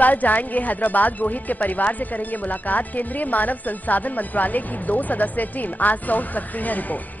केजरीवाल जाएँगे हैदराबाद, रोहित के परिवार से करेंगे मुलाकात। केंद्रीय मानव संसाधन मंत्रालय की दो सदस्यीय टीम आज सौंप सकती है रिपोर्ट।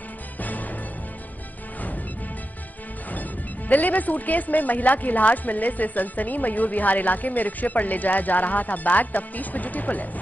दिल्ली में सूटकेस में महिला की लाश मिलने से सनसनी मयूर विहार इलाके में रिक्शे पर ले जाया जा रहा था बैग, तफ्तीश में जुटी पुलिस।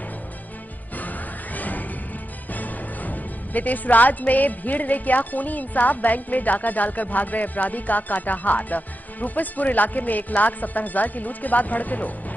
नीतीश राज में भीड़ ने किया खूनी इंसाफ, बैंक में डाका डालकर भाग रहे अपराधी का काटा हाथ। रूपसपुर इलाके में एक लाख सत्तर हज़ार की लूट के बाद भड़के लोग।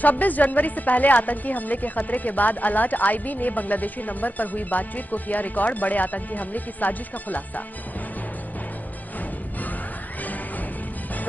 26 जनवरी से पहले आतंकी हमले के खतरे के बाद अलर्ट आईबी ने बांग्लादेशी नंबर पर हुई बातचीत को किया रिकॉर्ड, बड़े आतंकी हमले की साजिश का खुलासा।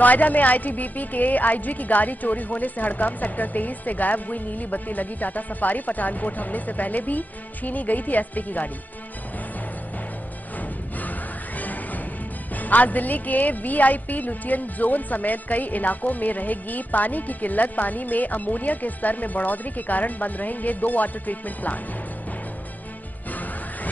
नोएडा में आईटीबीपी के आईजी की गाड़ी चोरी होने से हड़कंप, सेक्टर 23 से गायब हुई नीली बत्ती लगी टाटा सफारी, पठानकोट हमले से पहले भी छीनी गई थी एसपी की गाड़ी। आज दिल्ली के वीआईपी लुटियन जोन समेत कई इलाकों में रहेगी पानी की किल्लत पानी में अमोनिया के स्तर में बढ़ोतरी के कारण बंद रहेंगे दो वाटर ट्रीटमेंट प्लांट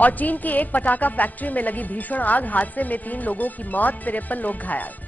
और चीन की एक पटाखा फैक्ट्री में लगी भीषण आग हादसे में तीन लोगों की मौत तिरपन लोग घायल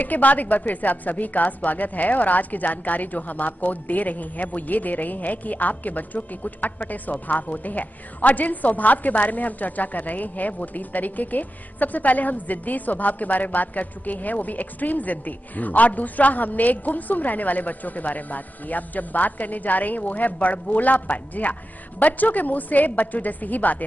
ब्रेक के बाद एक बार फिर से आप सभी का स्वागत है और आज की जानकारी जो हम आपको दे रहे हैं वो ये दे रहे हैं कि आपके बच्चों के कुछ अटपटे स्वभाव होते हैं। और जिन स्वभाव के बारे में हम चर्चा कर रहे हैं वो तीन तरीके के। सबसे पहले हम जिद्दी स्वभाव के बारे में बात कर चुके हैं वो भी एक्सट्रीम जिद्दी। और दूसरा हमने गुमसुम रहने वाले बच्चों के बारे में बात की। अब जब बात करने जा रहे हैं वो है बड़बोलापन। जी हाँ बच्चों के मुँह से बच्चों जैसी ही बातें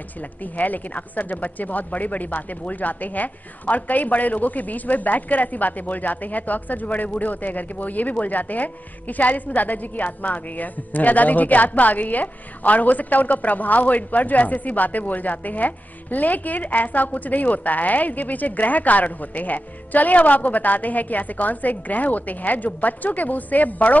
अच्छी लगती है लेकिन अक्सर जब बच्चे बहुत बड़ी बड़ी बातें बोल जाते हैं और कई बड़े लोगों के बीच में बैठकर ऐसी बातें बोल जाते हैं तो अक्सर जो बड़े बूढ़े होते हैं घर के वो ये भी बोल जाते हैं कि शायद इसमें दादाजी की आत्मा आ गई है। या दादी जी की आत्मा आ गई है और हो सकता है उनका प्रभाव हो इन पर जो ऐसी ऐसी बातें बोल जाते हैं। लेकिन ऐसा कुछ नहीं होता है इसके पीछे ग्रह कारण होते हैं। चलिए अब आपको बताते हैं कि ऐसे कौन से ग्रह होते हैं जो बच्चों के मुँह से बड़ो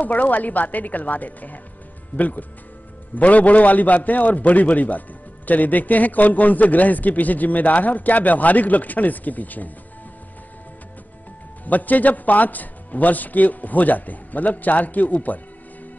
बड़ो वाली बातें निकलवा देते हैं। बिल्कुल। बड़ो बड़ो वाली बातें और बड़ी बड़ी बातें। चलिए देखते हैं कौन कौन से ग्रह इसके पीछे जिम्मेदार हैं और क्या व्यवहारिक लक्षण इसके पीछे हैं। बच्चे जब पाँच वर्ष के हो जाते हैं मतलब चार के ऊपर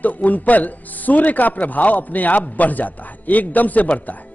तो उन पर सूर्य का प्रभाव अपने आप बढ़ जाता है, एकदम से बढ़ता है।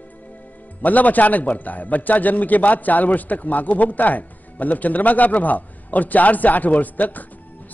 मतलब अचानक बढ़ता है। बच्चा जन्म के बाद चार वर्ष तक माँ को भोगता है मतलब चंद्रमा का प्रभाव, और चार से आठ वर्ष तक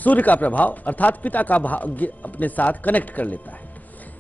सूर्य का प्रभाव, अर्थात पिता का भाग्य अपने साथ कनेक्ट कर लेता है।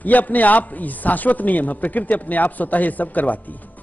ये अपने आप शाश्वत नियम है, प्रकृति अपने आप स्वतः सब करवाती है।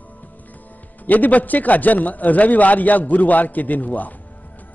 यदि बच्चे का जन्म रविवार या गुरुवार के दिन हुआ हो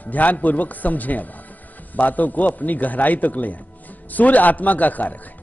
ध्यान पूर्वक समझें अब आप। बातों को अपनी गहराई तक ले आए। सूर्य आत्मा का कारक है।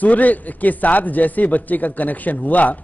सूर्य के साथ जैसे बच्चे का कनेक्शन हुआ,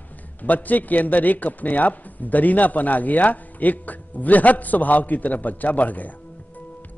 बच्चे के अंदर एक अपने आप दरीनापन आ गया, एक वृहत स्वभाव की तरफ़ बच्चा बढ़ गया।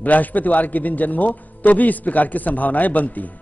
बृहस्पतिवार के दिन जन्म हो तो भी इस प्रकार की संभावनाएँ बनती हैं।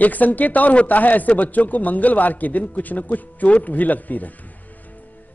एक संकेत और होता है, ऐसे बच्चों को मंगलवार के दिन कुछ न कुछ चोट भी लगती रहती है।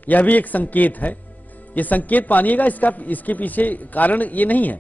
यह भी एक संकेत है। ये संकेत मानिएगा इसका, इसके पीछे कारण ये नहीं है।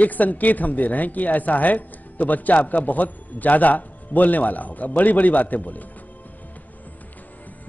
एक संकेत हम दे रहे हैं कि ऐसा है तो बच्चा आपका बहुत ज़्यादा बोलने वाला होगा बड़ी बड़ी बातें बोलेगा।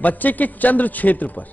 बच्चे के चंद्र क्षेत्र पर,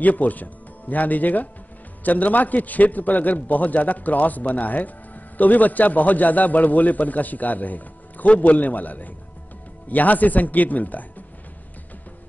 ये पोर्शन ध्यान दीजिएगा, चंद्रमा के क्षेत्र पर अगर बहुत ज़्यादा क्रॉस बना है तो भी बच्चा बहुत ज़्यादा बड़बोलेपन का शिकार रहेगा, खूब बोलने वाला रहेगा। यहाँ से संकेत मिलता है।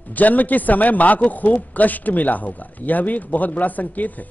जन्म के समय माँ को खूब कष्ट मिला होगा। यह भी एक बहुत बड़ा संकेत है।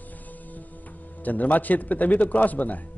चंद्रमा क्षेत्र पे तभी तो क्रॉस बना है।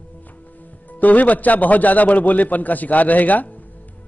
तो भी बच्चा बहुत ज़्यादा बड़बोलेपन का शिकार रहेगा,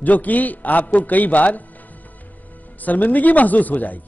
जो कि आपको कई बार शर्मिंदगी महसूस हो जाएगी।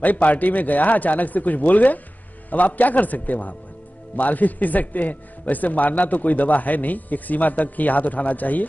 भाई, पार्टी में गया, अचानक से कुछ बोल गए, अब आप क्या कर सकते हैं वहाँ पर? मार भी नहीं सकते हैं। वैसे मारना तो कोई दवा है नहीं, एक सीमा तक ही हाथ उठाना चाहिए।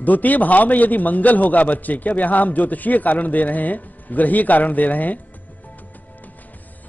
द्वितीय भाव में यदि मंगल होगा बच्चे, के अब यहाँ हम ज्योतिषीय कारण दे रहे हैं, ग्रहीय कारण दे रहे हैं,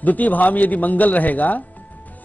द्वितीय भाव में यदि मंगल रहेगा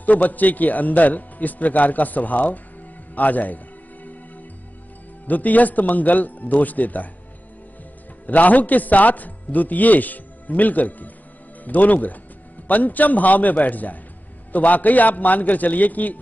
तो बच्चे के अंदर इस प्रकार का स्वभाव आ जाएगा। द्वितीयस्थ मंगल दोष देता है। राहु के साथ द्वितीयेश मिलकर के दोनों ग्रह पंचम भाव में बैठ जाए। तो वाकई आप मानकर चलिए कि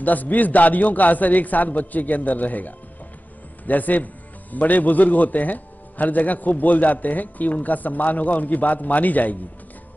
10-20 दादियों का असर एक साथ बच्चे के अंदर रहेगा। जैसे बड़े बुज़ुर्ग होते हैं, हर जगह खूब बोल जाते हैं कि उनका सम्मान होगा, उनकी बात मानी जाएगी।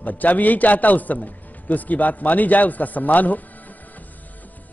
बच्चा भी यही चाहता उस समय कि उसकी बात मानी जाए, उसका सम्मान हो।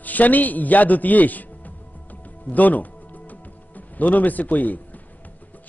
शनि या द्वितीयेश, दोनों दोनों में से कोई एक।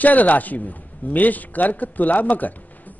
चर राशि में हो। मेष, कर्क, तुला, मकर।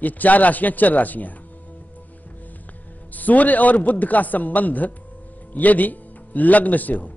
ये चार राशियाँ चर राशियाँ हैं। सूर्य और बुद्ध का संबंध यदि लग्न से हो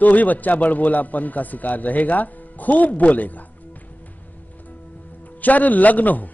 तो भी बच्चा बड़बोलापन का शिकार रहेगा, खूब बोलेगा। चर लग्न हो,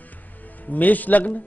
मेष लग्न,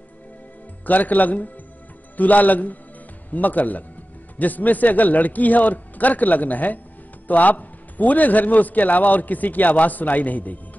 कर्क लग्न, तुला लग्न, मकर लग्न। जिसमें से अगर लड़की है और कर्क लग्न है तो आप पूरे घर में उसके अलावा और किसी की आवाज़ सुनाई नहीं देगी।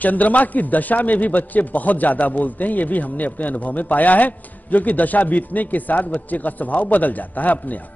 चंद्रमा की दशा में भी बच्चे बहुत ज़्यादा बोलते हैं, ये भी हमने अपने अनुभव में पाया है, जो कि दशा बीतने के साथ बच्चे का स्वभाव बदल जाता है अपने आप।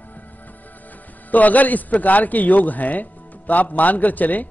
तो अगर इस प्रकार के योग हैं तो आप मानकर चलें,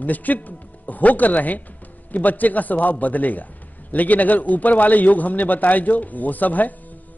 निश्चित होकर रहें कि बच्चे का स्वभाव बदलेगा। लेकिन अगर ऊपर वाले योग हमने बताए जो, वो सब है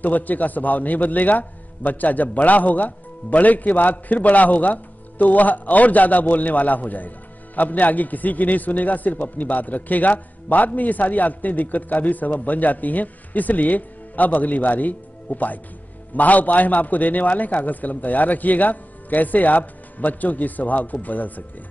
तो बच्चे का स्वभाव नहीं बदलेगा। बच्चा जब बड़ा होगा, बड़े के बाद फिर बड़ा होगा तो वह और ज़्यादा बोलने वाला हो जाएगा। अपने आगे किसी की नहीं सुनेगा, सिर्फ़ अपनी बात रखेगा। बाद में ये सारी आदतें, दिक्कत का भी सबब बन जाती हैं। इसलिए अब अगली बारी उपाय की महा उपाय हम आपको देने वाले हैं, कागज़ कलम तैयार रखिएगा। कैसे आप बच्चों की स्वभाव को बदल सकते हैं?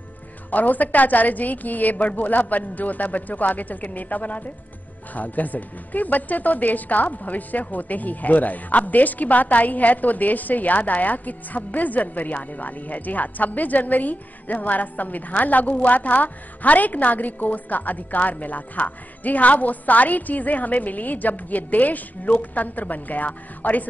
और हो सकता है आचार्य जी की ये बड़बोलापन जो होता है, बच्चों को आगे चल के नेता बना दे। हाँ कह सकते हैं। कि बच्चे तो देश का भविष्य होते ही है। अब देश की बात आई है तो देश से याद आया कि 26 जनवरी आने वाली है। जी हाँ 26 जनवरी जब हमारा संविधान लागू हुआ था हर एक नागरिक को उसका अधिकार मिला था। जी हाँ वो सारी चीज़ें हमें मिली जब ये देश लोकतंत्र बन गया। और इस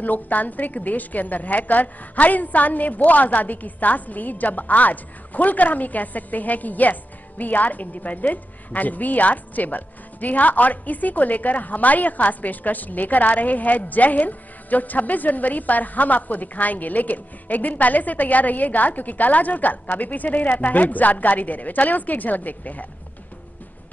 लोकतांत्रिक देश के अंदर रहकर हर इंसान ने वो आज़ादी की सांस ली जब आज खुलकर हम ये कह सकते हैं कि yes we are independent and we are stable जी हाँ और इसी को लेकर हमारी ये खास पेशकश लेकर आ रहे हैं जय हिंद जो 26 जनवरी पर हम आपको दिखाएँगे। लेकिन एक दिन पहले से तैयार रहिएगा क्योंकि कल आज और कल कभी पीछे नहीं रहता है जानकारी देने में। चलिए उसकी एक झलक देखते हैं।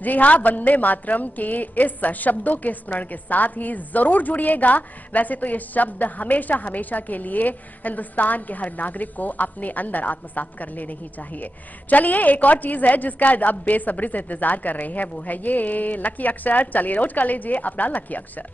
जी हाँ वंदे मातरम के इस शब्दों के स्मरण के साथ ही ज़रूर जुड़िएगा। वैसे तो ये शब्द हमेशा हमेशा के लिए हिंदुस्तान के हर नागरिक को अपने अंदर आत्मसात कर लेने ही चाहिए। चलिए, एक और चीज़ है जिसका अब बेसब्री से इंतज़ार कर रहे हैं, वो है ये, लकी अक्षर। चलिए नोट कर लीजिए अपना लकी अक्षर।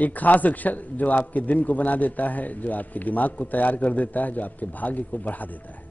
एक खास अक्षर जो आपके दिन को बना देता है, जो आपके दिमाग को तैयार कर देता है, जो आपके भाग्य को बढ़ा देता है।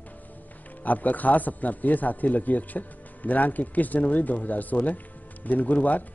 आपका खास अपना प्रिय साथी लकी अक्षर, दिनांक 21 जनवरी 2016 दिन गुरुवार,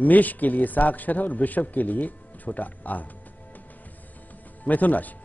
मेष के लिए सा अक्षर है और वृषभ के लिए छोटा आ। मिथुन राशि।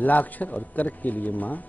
लाक्षर और कर्क के लिए माँ,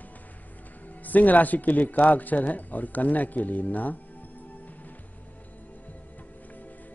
सिंह राशि के लिए का अक्षर है और कन्या के लिए ना।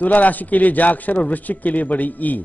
तुला राशि के लिए जाक्षर और वृश्चिक के लिए बड़ी ई।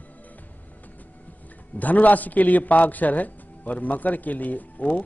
धनु राशि के लिए पाक्षर है और मकर के लिए ओ।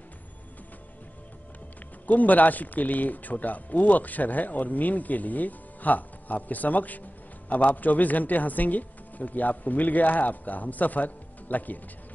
कुंभ राशि के लिए छोटा ऊ अक्षर है और मीन के लिए हा। आपके समक्ष अब आप 24 घंटे हंसेंगे क्योंकि आपको मिल गया है आपका हम सफ़र। लकी अक्षर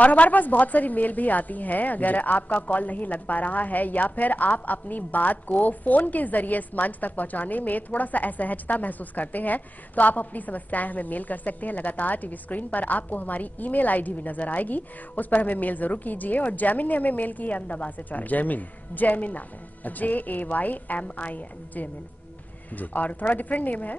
और हमारे पास बहुत सारी मेल भी आती हैं अगर आपका कॉल नहीं लग पा रहा है या फिर आप अपनी बात को फ़ोन के ज़रिए इस मंच तक पहुँचाने में थोड़ा सा असहजता महसूस करते हैं तो आप अपनी समस्याएँ हमें मेल कर सकते हैं। लगातार टीवी स्क्रीन पर आपको हमारी ईमेल आईडी भी नज़र आएगी उस पर हमें मेल ज़रूर कीजिए। और जैमिन ने हमें मेल की है अहमदाबाद से चौराहे जैमिन? जैमिन नाम है। J A Y M I N Jaimin. और थोड़ा डिफरेंट नेम है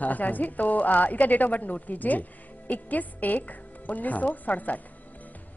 हाँ, अच्छा हाँ। जी तो इनका डेट ऑफ़ बर्थ नोट कीजिए। इक्कीस एक उन्नीस सौ सड़सठ।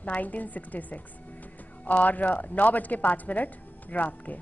नाइनटीन सिक्सटी सिक्स और नौ बज के पाँच मिनट रात के।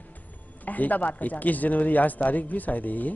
अहमदाबाद का इक्कीस जनवरी आज तारीख भी शायद यही है।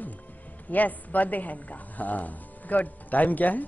यस बर्थडे है इनका। हाँ। गुड टाइम क्या है?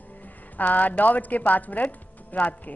नौ बज के पाँच मिनट रात के।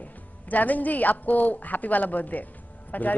जैमिन जी आपको हैप्पी वाला बर्थडे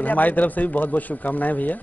हमारी तरफ़ से भी बहुत बहुत शुभकामनाएँ भैया।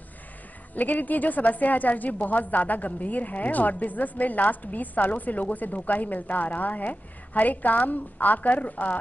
लेकिन इनकी जो समस्या है आचार्य जी बहुत ज़्यादा गंभीर है और बिज़नेस में लास्ट 20 सालों से लोगों से धोखा ही मिलता आ रहा है। हर एक काम आकर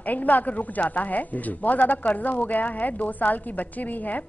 एंड में आकर रुक जाता है। बहुत ज़्यादा कर्जा हो गया है दो साल की बच्ची भी है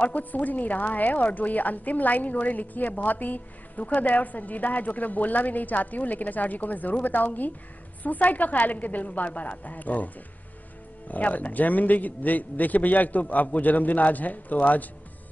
और कुछ सूझ नहीं रहा है और जो ये अंतिम लाइन इन्होंने लिखी है बहुत ही दुखद है और संजीदा है जो कि मैं बोलना भी नहीं चाहती हूँ लेकिन आचार्य जी को मैं ज़रूर बताऊँगी। सुसाइड का ख्याल इनके दिल में बार बार आता है? जयमिन देखिए भैया एक तो आपको जन्मदिन आज है तो आज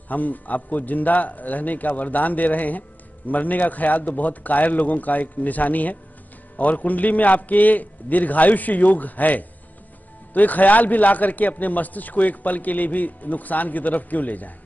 हम आपको ज़िंदा रहने का वरदान दे रहे हैं। मरने का ख्याल तो बहुत कायर लोगों का एक निशानी है। और कुंडली में आपके दीर्घायुष्य योग है तो एक ख्याल भी ला करके अपने मस्तिष्क को एक पल के लिए भी नुकसान की तरफ़ क्यों ले जाएँ?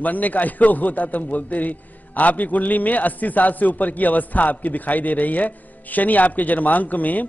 मरने का योग होता तो हम बोलते ही आपकी कुंडली में 80 साल से ऊपर की अवस्था आपकी दिखाई दे रही है। शनि आपके जन्मांक में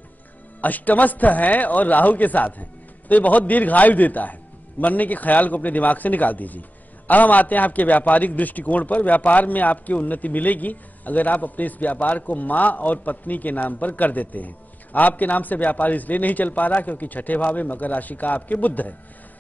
अष्टमस्थ है और राहु के साथ है तो ये बहुत दीर्घायु देता है। मरने के ख्याल को अपने दिमाग से निकाल दीजिए। अब हम आते हैं आपके व्यापारिक दृष्टिकोण पर। व्यापार में आपकी उन्नति मिलेगी। अगर आप अपने इस व्यापार को माँ और पत्नी के नाम पर कर देते हैं। आपके नाम से व्यापार इसलिए नहीं चल पा रहा क्योंकि छठे भाव में मकर राशि का आपके बुद्ध है।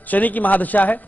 शनि की महादशा है।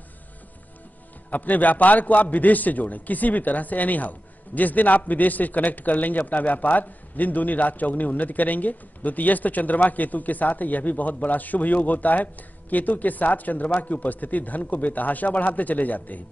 अपने व्यापार को आप विदेश से जोड़ें, किसी भी तरह से एनी हाउ जिस दिन आप विदेश से कनेक्ट कर लेंगे अपना व्यापार, दिन दूनी रात चौगनी उन्नति करेंगे। द्वितीय तो चंद्रमा केतु के साथ, यह भी बहुत बड़ा शुभ योग होता है। केतु के साथ चंद्रमा की उपस्थिति धन को बेतहाशा बढ़ाते चले जाते हैं।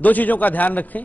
दो चीज़ों का ध्यान रखें।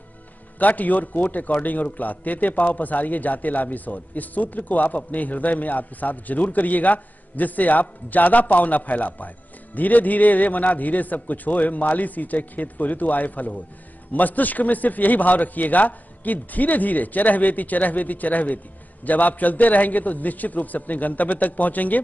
Cut your coat according your cloth. तेते पाव पसारिए, जाते लाभी सौद। इस सूत्र को आप अपने हृदय में आपके साथ ज़रूर करिएगा, जिससे आप ज़्यादा पाव ना फैला पाए। धीरे धीरे रे मना, धीरे सब कुछ हो माली सींचे, खेत को ऋतु आए, फल हो मस्तिष्क में सिर्फ़ यही भाव रखिएगा कि धीरे धीरे चरह वेती चरह वेती चरह वेती जब आप चलते रहेंगे तो निश्चित रूप से अपने गंतव्य तक पहुँचेंगे।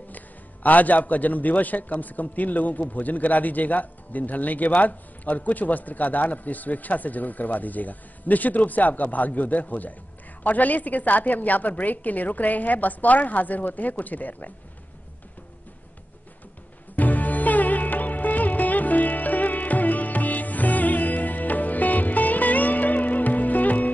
आज आपका जन्म दिवस है, कम से कम तीन लोगों को भोजन करा दीजिएगा। दिन ढलने के बाद और कुछ वस्त्र का दान अपनी स्वेच्छा से ज़रूर करवा दीजिएगा। निश्चित रूप से आपका भाग्योदय हो जाएगा। और चलिए इसी के साथ ही हम यहाँ पर ब्रेक के लिए रुक रहे हैं। बस फ़ौरन हाजिर होते हैं कुछ ही देर में।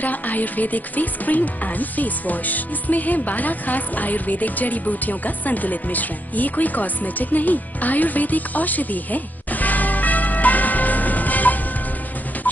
Mantra Ayurvedic face cream and face wash इसमें है 12 खास आयुर्वेदिक जड़ी बूटियों का संतुलित मिश्रण। ये कोई कॉस्मेटिक नहीं, आयुर्वेदिक औषधि है।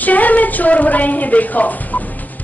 शहर में चोर हो रहे हैं बेखौफ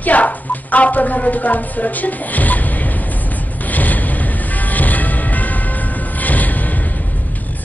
क्या आपका घर और दुकान सुरक्षित है?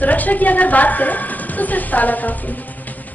सुरक्षा की अगर बात करें तो सिर्फ़ ताला काफ़ी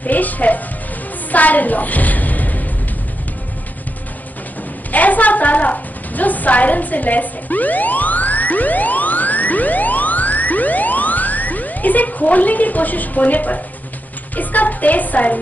पेश है सायरन लॉक ऐसा ताला जो सायरन से लैस है। इसे खोलने की कोशिश होने पर इसका तेज सायरन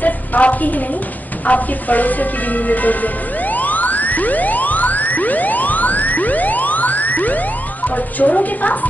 सिर्फ़ आपकी ही नहीं, आपके पड़ोसियों की भी नींदें तोड़ देगा। और चोरों के पास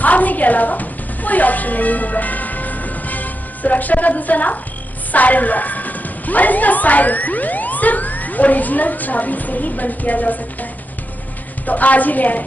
भागने के अलावा कोई ऑप्शन नहीं होगा। सुरक्षा का दूसरा नाम सायरन लॉक और इसका सायरन सिर्फ़ ओरिजिनल चाबी से ही बंद किया जा सकता है। तो आज ही ले आए।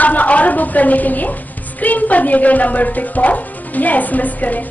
अपना ऑर्डर बुक करने के लिए स्क्रीन पर दिए गए नंबर पे कॉल या एसएमएस करें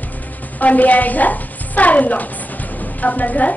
और ले आए घर सारे लॉक्स अपना घर,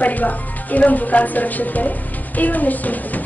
परिवार एवं दुकान सुरक्षित करें एवं निश्चिंत करें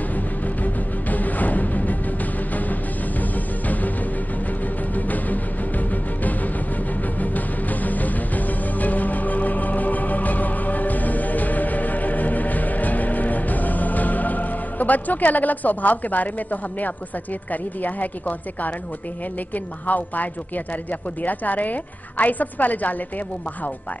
बच्चों के अलग अलग स्वभाव के बारे में तो हमने आपको सचेत कर ही दिया है कि कौन से कारण होते हैं, लेकिन महा उपाय जो कि आचार्य जी आपको देना चाह रहे हैं, आइए सबसे पहले जान लेते हैं वो महा उपाय।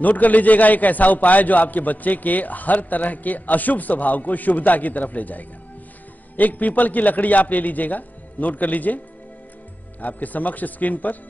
नोट कर लीजिएगा, एक ऐसा उपाय जो आपके बच्चे के हर तरह के अशुभ स्वभाव को शुभता की तरफ़ ले जाएगा। एक पीपल की लकड़ी आप ले लीजिएगा, नोट कर लीजिए। आपके समक्ष स्क्रीन पर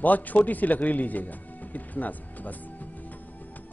बहुत छोटी सी लकड़ी लीजिएगा, इतना सा, बस।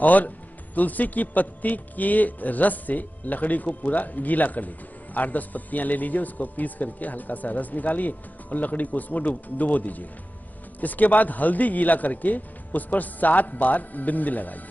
और तुलसी की पत्ती के रस से लकड़ी को पूरा गीला कर लीजिए। आठ दस पत्तियाँ ले लीजिए, उसको पीस करके हल्का सा रस निकालिए और लकड़ी को उसमें डुब- दीजिए। इसके बाद हल्दी गीला करके उस पर सात बार बिंदी लगाइए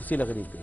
उसी लकड़ी पे।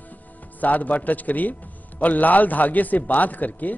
सात बार टच करिए और लाल धागे से बाँध करके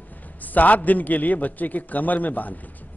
सात दिन के लिए बच्चे के कमर में बाँध दीजिए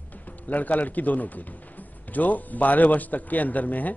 लड़का लड़की दोनों के लिए, जो बारह वर्ष तक के अंदर में है।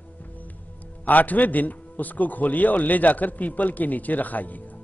आठवें दिन उसको खोलिए और ले जाकर पीपल के नीचे रखाइएगा।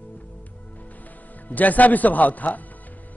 जैसा भी स्वभाव था,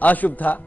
अशुभ था,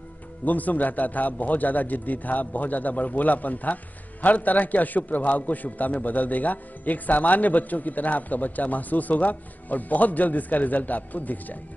गुमसुम रहता था, बहुत ज़्यादा जिद्दी था, बहुत ज़्यादा बड़बोलापन था, हर तरह के अशुभ प्रभाव को शुभता में बदल देगा। एक सामान्य बच्चों की तरह आपका बच्चा महसूस होगा और बहुत जल्द इसका रिज़ल्ट आपको दिख जाएगा।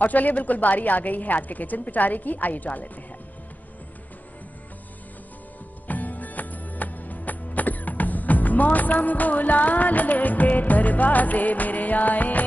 और चलिए बिल्कुल बारी आ गई है आज के किचन पिटारे की, आइए जान लेते हैं। मौसम गुलाल लेके दरवाजे मेरे आए।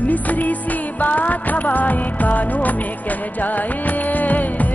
मिसरी सी बात हवाएँ कानों में कह जाए।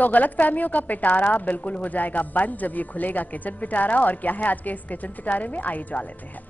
तो गलत फहमियों का पिटारा बिल्कुल हो जाएगा बंद जब ये खुलेगा किचन पिटारा। और क्या है आज के इस किचन पिटारे में? आइए जा लेते हैं।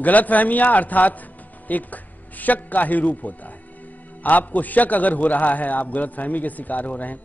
गलत फहमिया अर्थात एक शक का ही रूप होता है। आपको शक अगर हो रहा है, आप गलतफहमी के शिकार हो रहे हैं,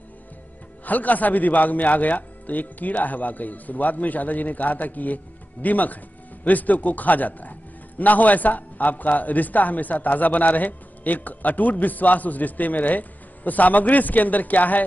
हल्का सा भी दिमाग में आ गया तो एक कीड़ा है वाकई। शुरुआत में शारदा जी ने कहा था कि ये दीमक है, रिश्ते को खा जाता है। ना हो ऐसा, आपका रिश्ता हमेशा ताज़ा बना रहे, एक अटूट विश्वास उस रिश्ते में रहे। तो सामग्री इसके अंदर क्या है,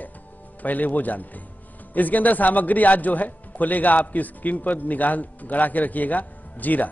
पहले वो जानते हैं। इसके अंदर सामग्री आज जो है, खुलेगा आपकी स्क्रीन पर, निगाह गड़ा के रखिएगा, जीरा।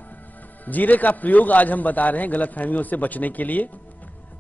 जीरे का प्रयोग आज हम बता रहे हैं गलत फहमियों से बचने के लिए।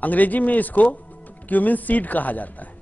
अंग्रेज़ी में इसको क्यूमिन सीड कहा जाता है।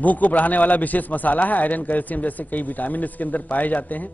भूख को बढ़ाने वाला विशेष मसाला है, आयरन, कैल्शियम जैसे कई विटामिन इसके अंदर पाए जाते हैं।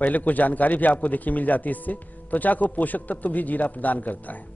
पहले कुछ जानकारी भी आपको देखी मिल जाती है इससे। त्वचा को पोषक तत्व भी जीरा प्रदान करता है।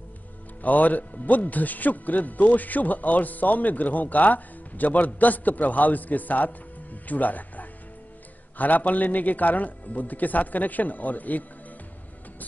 और बुद्ध शुक्र दो शुभ और सौम्य ग्रहों का ज़बरदस्त प्रभाव इसके साथ जुड़ा रहता है। हरापन लेने के कारण बुद्ध के साथ कनेक्शन और एक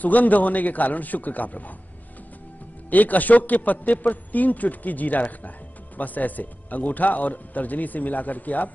सुगंध होने के कारण शुक्र का प्रभाव। एक अशोक के पत्ते पर तीन चुटकी जीरा रखना है। बस ऐसे, अंगूठा और तर्जनी से मिला करके आप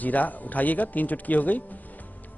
जीरा उठाइएगा, तीन चुटकी हो गई।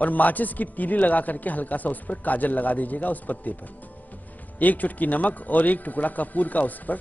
और माचिस की तीली लगा करके हल्का सा उस पर काजल लगा दीजिएगा उस पत्ते पर। एक चुटकी नमक और एक टुकड़ा कपूर का उस पर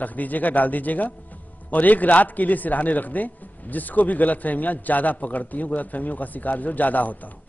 रख दीजिएगा, डाल दीजिएगा। और एक रात के लिए सिराने रख दें, जिसको भी गलत फहमियाँ ज़्यादा पकड़ती हूँ गलत फहमियों का शिकार जो ज़्यादा होता हो।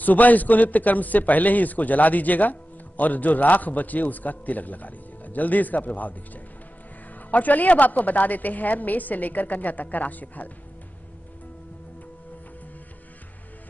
सुबह इसको नित्य कर्म से पहले ही इसको जला दीजिएगा और जो राख बचे उसका तिलक लगा लीजिएगा जल्दी इसका प्रभाव दिख जाएगा। और चलिए अब आपको बता देते हैं मेष से लेकर कन्या तक का राशिफल।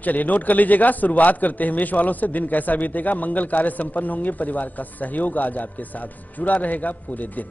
चलिए नोट कर लीजिएगा, शुरुआत करते हैं मेष वालों से। दिन कैसा बीतेगा? मंगल कार्य संपन्न होंगे, परिवार का सहयोग आज आपके साथ जुड़ा रहेगा पूरे दिन।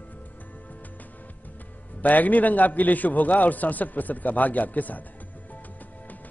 बैगनी रंग आपके लिए शुभ होगा और सड़सठ प्रतिशत का भाग्य आपके साथ है।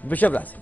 वृषभ राशि।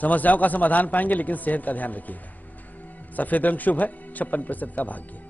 समस्याओं का समाधान पाएँगे, लेकिन सेहत का ध्यान रखिएगा। सफ़ेद रंग शुभ है, छप्पन प्रतिशत का भाग्य।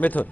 मिथुन।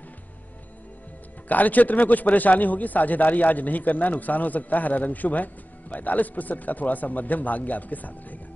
कार्य क्षेत्र में कुछ परेशानी होगी, साझेदारी आज नहीं करना, नुकसान हो सकता है, हरा रंग शुभ है। पैंतालीस प्रतिशत का थोड़ा सा मध्यम भाग्य आपके साथ रहेगा।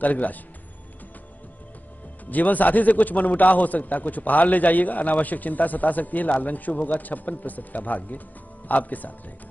कर्क राशि। जीवन साथी से कुछ मनमुटाव हो सकता है, कुछ उपहार ले जाइएगा, अनावश्यक चिंता सता सकती है, लाल रंग शुभ होगा, छप्पन प्रतिशत का भाग्य आपके साथ रहेगा।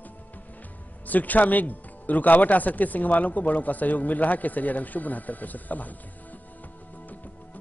शिक्षा में रुकावट आ सकती है, सिंह वालों को बड़ों का सहयोग मिल रहा है, केसरिया रंग शुभ, उनहत्तर प्रतिशत का भाग्य।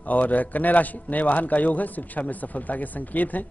और कन्या राशि, नए वाहन का योग है, शिक्षा में सफलता के संकेत हैं,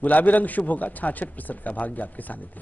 गुलाबी रंग शुभ होगा, छाछठ प्रतिशत का भाग्य आपके सानिध्य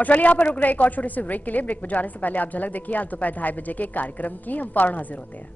और चलिए यहाँ पर रुक रहे एक और छोटे से ब्रेक के लिए ब्रेक में जाने से पहले आप झलक देखिए, आज दोपहर ढाई बजे के कार्यक्रम की हम फ़ौरन हाजिर होते हैं।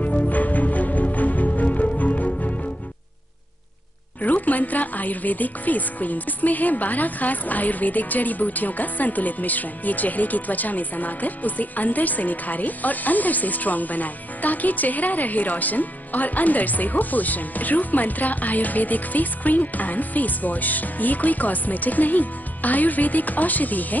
क्रीम इसमें है 12 खास आयुर्वेदिक जड़ी बूटियों का संतुलित मिश्रण। ये चेहरे की त्वचा में समाकर उसे अंदर से निखारे और अंदर से स्ट्रॉन्ग बनाए, ताकि चेहरा रहे रोशन और अंदर से हो पोषण। Roop Mantra Ayurvedic face cream and face wash ये कोई कॉस्मेटिक नहीं, आयुर्वेदिक औषधि है।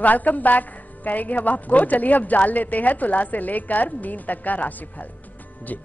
वेलकम बैक करेंगे हम आपको। चलिए अब जान लेते हैं तुला से लेकर मीन तक का राशिफल। जी।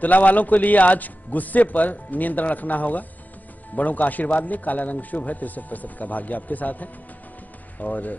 तुला वालों के लिए आज गुस्से पर नियंत्रण रखना होगा। बड़ों का आशीर्वाद ले। काला रंग शुभ है तिरसठ प्रतिशत का भाग्य आपके साथ है। और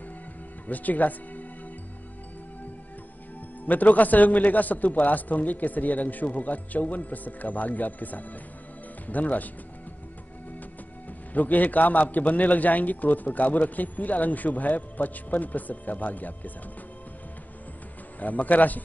वृश्चिक राशि। मित्रों का सहयोग मिलेगा शत्रु परास्त होंगे। केसरिया रंग शुभ होगा चौवन प्रतिशत का भाग्य आपके साथ है धनुराशि। रुके हैं, काम आपके बनने लग जाएँगे। क्रोध पर काबू रखें। पीला रंग शुभ है। पचपन प्रतिशत का भाग्य आपके साथ मकर राशि?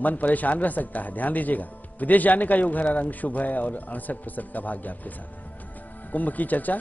मन परेशान रह सकता है। ध्यान दीजिएगा। विदेश जाने का योग हरा रंग शुभ है और अड़सठ प्रतिशत का भाग्य आपके साथ है। कुंभ की चर्चा।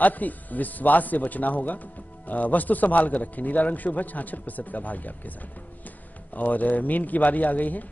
अति विश्वास से बचना होगा। वस्तु संभाल कर रखें। नीला रंग शुभ है। छाछठ प्रतिशत का भाग्य आपके साथ है। और मीन की बारी आ गई है।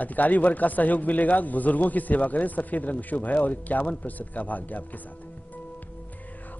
अधिकारी वर्ग का सहयोग मिलेगा। बुज़ुर्गों की सेवा करें। सफ़ेद रंग शुभ है और इक्यावन प्रतिशत का भाग्य आपके साथ है।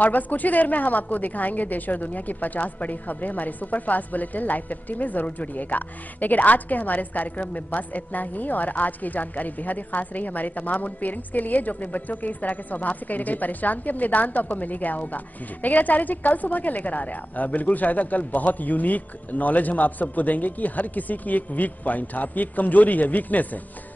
और बस कुछ ही देर में हम आपको दिखाएँगे देश और दुनिया की 50 बड़ी खबरें। हमारे सुपर फास्ट बुलेटिन लाइव 50 में ज़रूर जुड़िएगा। लेकिन आज के हमारे इस कार्यक्रम में बस इतना ही और आज की जानकारी बेहद ही खास रही हमारे तमाम उन पेरेंट्स के लिए जो अपने बच्चों के इस तरह के स्वभाव से कहीं ना कहीं परेशान थे। अब निदान तो आपको मिल ही गया होगा। लेकिन आचार्य जी कल सुबह क्या लेकर आ रहे हैं आप? बिल्कुल शायद कल बहुत यूनिक नॉलेज हम आप सबको देंगे की हर किसी की एक वीक पॉइंट है आपकी एक कमज़ोरी है वीकनेस है।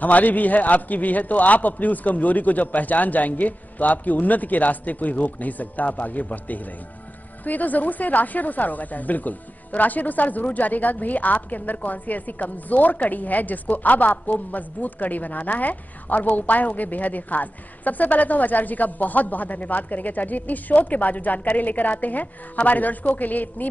हमारी भी है आपकी भी है तो आप अपनी उस कमज़ोरी को जब पहचान जाएँगे तो आपकी उन्नति के रास्ते कोई रोक नहीं सकता आप आगे बढ़ते ही रहेंगे। तो ये तो ज़रूर से राशि अनुसार होगा चाहिए बिल्कुल। तो राशि अनुसार ज़रूर जानेगा भाई आपके अंदर कौन सी ऐसी कमज़ोर कड़ी है जिसको अब आपको मज़बूत कड़ी बनाना है और वो उपाय होंगे बेहद ही खास। सबसे पहले तो हम आचार्य जी का बहुत बहुत धन्यवाद करेंगे। आचार्य जी इतनी शोध के बाद जो जानकारी लेकर आते हैं हमारे दर्शकों के लिए इतनी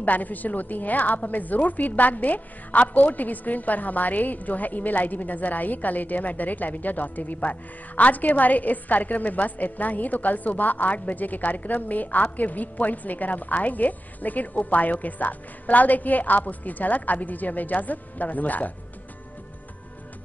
बेनिफिशियल होती है। आप हमें ज़रूर फीडबैक दें। आपको टीवी स्क्रीन पर हमारे जो है ईमेल आईडी भी नज़र आई कल ATM at the rate live India dot TV पर। आज के हमारे इस कार्यक्रम में बस इतना ही। तो कल सुबह आठ बजे के कार्यक्रम में आपके वीक पॉइंट्स लेकर हम आएँगे लेकिन उपायों के साथ। फ़िलहाल देखिए आप उसकी झलक। अभी दीजिए हमें इजाज़त। नमस्कार।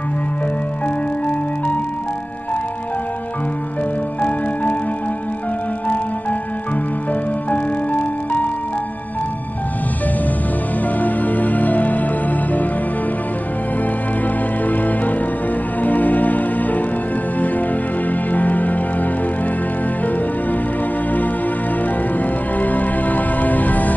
नमस्कार।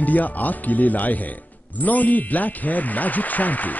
इंडिया आपके लिए लाए हैं Noni black hair magic shampoo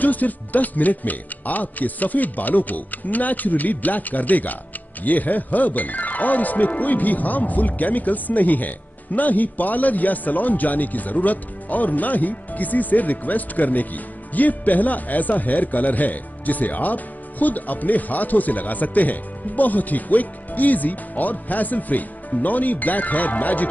जो सिर्फ़ 10 मिनट में आपके सफ़ेद बालों को नेचुरली ब्लैक कर देगा। ये है हर्बल और इसमें कोई भी हार्मफुल केमिकल्स नहीं है। न ही पार्लर या सलोन जाने की ज़रूरत और न ही किसी से रिक्वेस्ट करने की। ये पहला ऐसा हेयर कलर है, जिसे आप खुद अपने हाथों से लगा सकते हैं। बहुत ही क्विक इजी और hassle free Noni black hair magic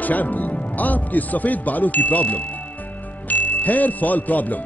shampoo, आपके सफ़ेद बालों की problem. Hair fall problem,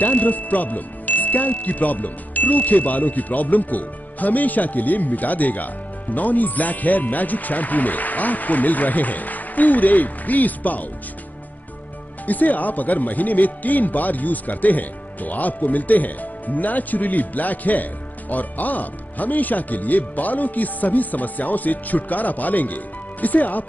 dandruff problem, scalp की प्रॉब्लम, रूखे बालों की प्रॉब्लम को हमेशा के लिए मिटा देगा। Noni black hair magic shampoo में आपको मिल रहे हैं पूरे 20 पाउच। इसे आप अगर महीने में तीन बार यूज़ करते हैं तो आपको मिलते हैं नेचुरली ब्लैक हेयर और आप हमेशा के लिए बालों की सभी समस्याओं से छुटकारा पालेंगे इसे आप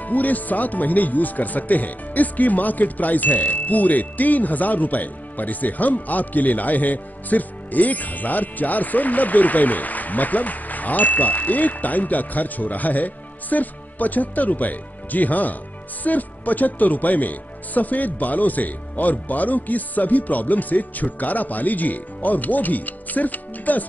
पूरे सात महीने यूज़ कर सकते हैं। इसकी मार्केट प्राइस है पूरे तीन हज़ार रूपए, पर इसे हम आपके लिए लाए हैं सिर्फ़ एक हज़ार चार सौ नब्बे रूपए में। मतलब आपका एक टाइम का खर्च हो रहा है सिर्फ़ पचहत्तर रूपए। जी हाँ सिर्फ़ पचहत्तर रूपए में सफ़ेद बालों से और बालों की सभी प्रॉब्लम से छुटकारा पा लीजिए, और वो भी सिर्फ़ दस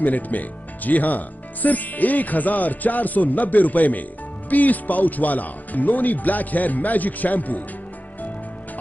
मिनट में। जी हाँ सिर्फ़ एक हज़ार चार सौ नब्बे रूपए में। बीस पाउच वाला Noni black hair magic shampoo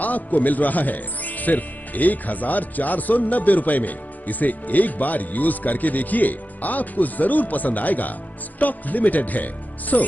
आपको मिल रहा है सिर्फ़ एक हज़ार चार सौ नब्बे रूपए में। इसे एक बार यूज़ करके देखिए, आपको ज़रूर पसंद आएगा। स्टॉक लिमिटेड है। So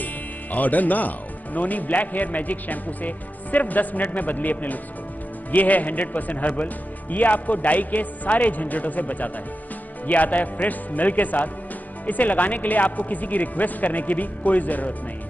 order now Noni black hair magic shampoo से सिर्फ़ 10 मिनट में बदलिए अपने लुक्स को। ये है 100% हर्बल ये आपको डाई के सारे झंझटों से बचाता है। ये आता है फ्रेश स्मेल के साथ। इसे लगाने के लिए आपको किसी की रिक्वेस्ट करने की भी कोई ज़रूरत नहीं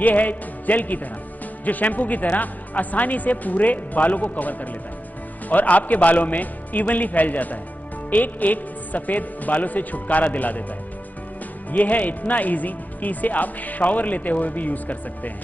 ये है जेल की तरह, जो शैम्पू की तरह आसानी से पूरे बालों को कवर कर लेता है और आपके बालों में इवनली फैल जाता है। एक एक सफ़ेद बालों से छुटकारा दिला देता है। यह है इतना इजी कि इसे आप शॉवर लेते हुए भी यूज़ कर सकते हैं,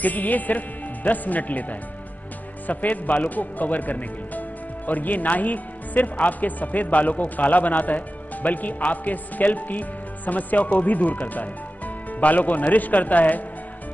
क्योंकि ये सिर्फ़ 10 मिनट लेता है सफ़ेद बालों को कवर करने के लिए। और ये ना ही सिर्फ़ आपके सफ़ेद बालों को काला बनाता है, बल्कि आपके स्कैल्प की समस्याओं को भी दूर करता है। बालों को नरिश करता है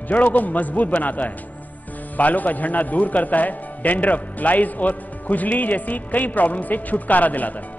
जड़ों को मज़बूत बनाता है। बालों का झड़ना दूर करता है, डेंड्रफ लाइज और खुजली जैसी कई प्रॉब्लम से छुटकारा दिलाता है।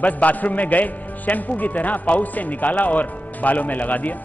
बस बाथरूम में गए, शैम्पू की तरह पाउच से निकाला और बालों में लगा दिया।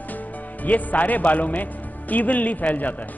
ये सारे बालों में इवनली फैल जाता है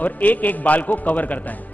और एक एक बाल को कवर करता है।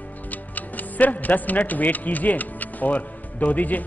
सिर्फ़ 10 मिनट वेट कीजिए और धो दीजिए।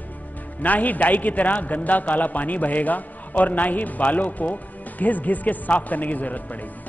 ना ही डाई की तरह गंदा काला पानी बहेगा और ना ही बालों को घिस घिस के साफ़ करने की ज़रूरत पड़ेगी।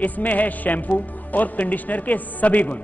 इसमें है शैम्पू और कंडीशनर के सभी गुण।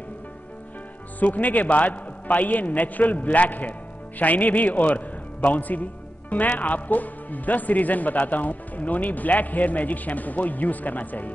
सूखने के बाद पाइए नेचुरल ब्लैक हेयर, शाइनी भी और बाउंसी भी। मैं आपको 10 रीजन बताता हूँ Noni black hair magic shampoo को यूज़ करना चाहिए।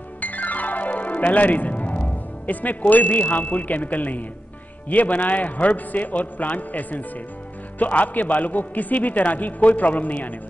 पहला रीजन, इसमें कोई भी हार्मफुल केमिकल नहीं है। यह बना है हर्ब से और प्लांट एसेंस से। तो आपके बालों को किसी भी तरह की कोई प्रॉब्लम नहीं आने वाली।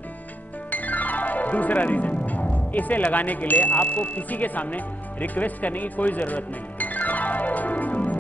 दूसरा रीजन, इसे लगाने के लिए आपको किसी के सामने रिक्वेस्ट करने की कोई ज़रूरत नहीं।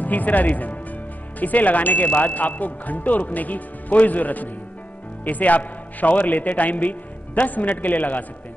तीसरा रीजन इसे लगाने के बाद आपको घंटों रुकने की कोई ज़रूरत नहीं। इसे आप शॉवर लेते टाइम भी 10 मिनट के लिए लगा सकते हैं।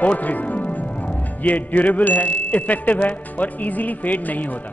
फोर्थ रीजन ये ड्यूरेबल है इफ़ेक्टिव है और इजीली फेड नहीं होता।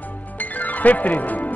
फिफ्थ रीजन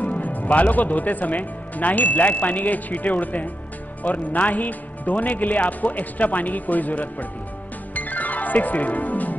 बालों को धोते समय ना ही ब्लैक पानी के छींटे उड़ते हैं और ना ही धोने के लिए आपको एक्स्ट्रा पानी की कोई ज़रूरत पड़ती है। सिक्स रीजन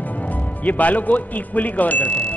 ये बालों को इक्वली कवर करता है।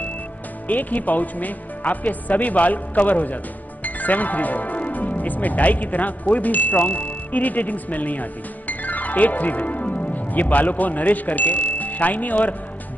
एक ही पाउच में आपके सभी बाल कवर हो जाते हैं। सेवंथ रीजन इसमें डाई की तरह कोई भी स्ट्रॉन्ग इरिटेटिंग स्मेल नहीं आती। एट्थ रीजन ये बालों को नरिश करके शाइनी और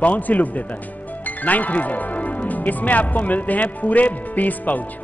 बाउंसी लुक देता है। नाइन्थ रीजन इसमें आपको मिलते हैं पूरे 20 पाउच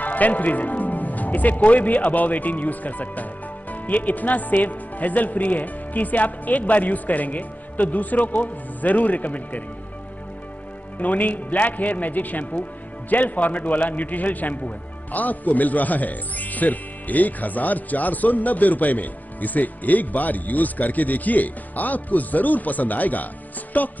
टेंथ रीजन इसे कोई भी अबाव 18 यूज़ कर सकता है। ये इतना सेफ़ हेजल फ्री है कि इसे आप एक बार यूज़ करेंगे तो दूसरों को ज़रूर रिकमेंड करेंगे। Noni black hair magic shampoo gel format वाला न्यूट्रिशनल शैम्पू है। आपको मिल रहा है सिर्फ़ एक हज़ार चार सौ नब्बे रूपए में। इसे एक बार यूज़ करके देखिए आपको ज़रूर पसंद आएगा। स्टॉक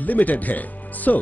लिमिटेड है। सो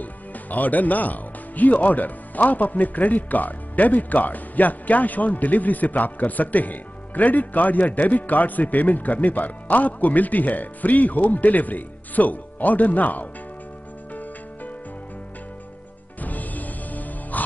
ऑर्डर नाउ ये ऑर्डर आप अपने क्रेडिट कार्ड डेबिट कार्ड या कैश ऑन डिलीवरी से प्राप्त कर सकते हैं। क्रेडिट कार्ड या डेबिट कार्ड से पेमेंट करने पर आपको मिलती है free home delivery so order now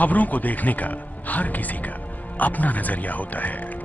खबरों को देखने का हर किसी का अपना नज़रिया होता है।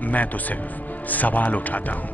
मैं तो सिर्फ़ सवाल उठाता हूँ।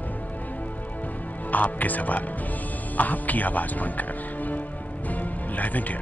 आपके सवाल, आपकी आवाज़ बनकर। लाइव इंडिया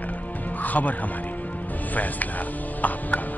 खबर हमारी, फैसला आपका।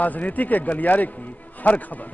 राजनीति के गलियारे की हर खबर।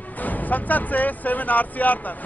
संसद से सेवन आरसीआर तक।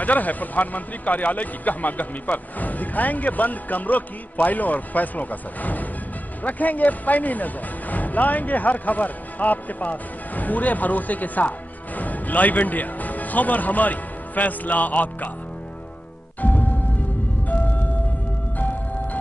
नज़र है प्रधानमंत्री कार्यालय की गहमा गहमी पर। दिखाएँगे बंद कमरों की फाइलों और फैसलों का सर। रखेंगे पैनी नज़र। लाएँगे हर खबर आपके पास। पूरे भरोसे के साथ। लाइव इंडिया खबर हमारी फैसला आपका।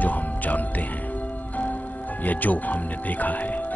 जो हम जानते हैं या जो हमने देखा है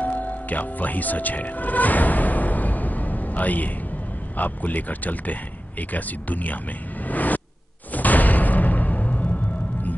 क्या वही सच है? आइए, आपको लेकर चलते हैं एक ऐसी दुनिया में,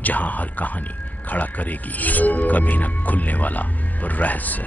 जहाँ हर कहानी खड़ा करेगी। कभी ना खुलने वाला रहस्य।